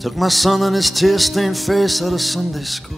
Took my son and his tear stained face out of Sunday school.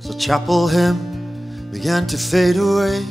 So chapel hymn began to fade away.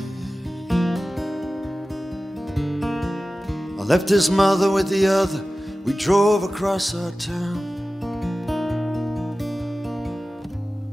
I left his mother with the other. We drove across our town.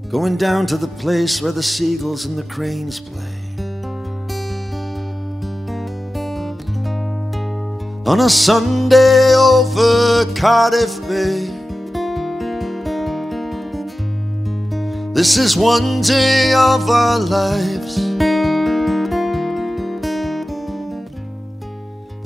Going down to the place where the seagulls and the cranes play. On a Sunday over Cardiff Bay. This is one day of our lives.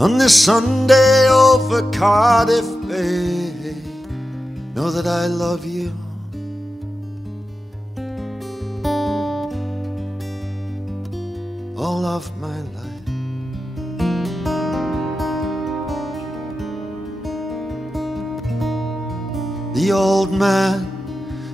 On this Sunday over Cardiff Bay, know that I love you. All of my life. The old man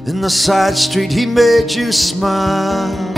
in the side street, he made you smile.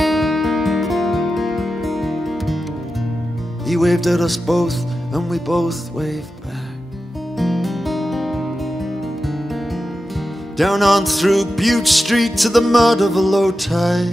He waved at us both, and we both waved back. Down on through Bute Street to the mud of a low tide,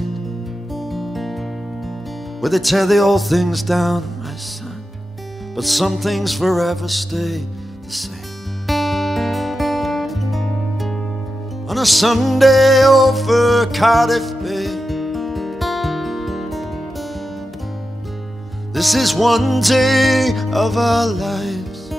where they tear the old things down, my son. But some things forever stay the same. A Sunday over Cardiff Bay. This is one day of our lives.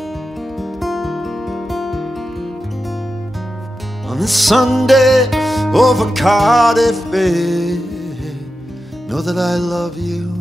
On this Sunday over Cardiff Bay, know that I love you.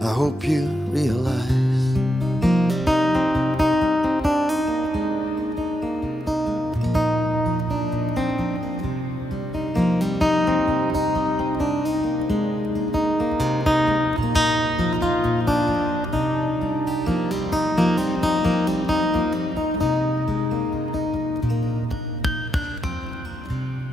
I hope you realize.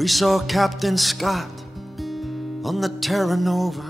We saw Captain Scott on the Terra Nova.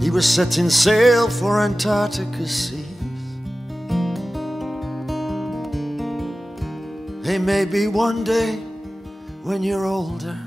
He was setting sail for Antarctica seas. Hey, maybe one day when you're older,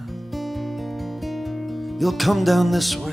you'll come down this way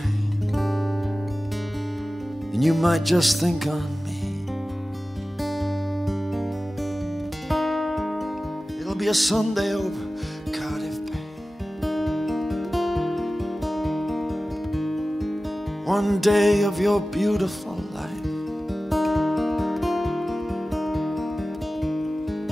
and you might just think on me. A Sunday over Cardiff Bay. One day of your beautiful life.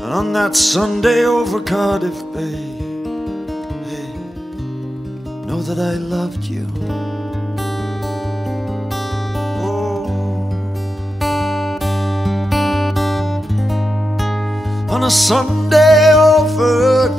And on that Sunday over Cardiff Bay, hey, know that I loved you. Oh. on a Sunday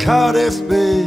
Cardiff Bay.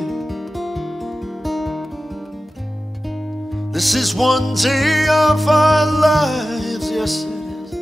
This is one day of our lives, yes it is.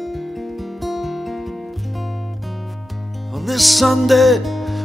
On this Sunday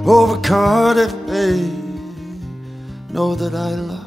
over Cardiff Bay, know that I love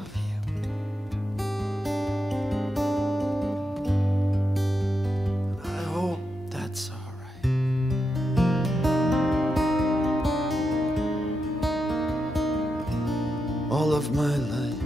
of my life.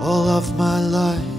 All of my life.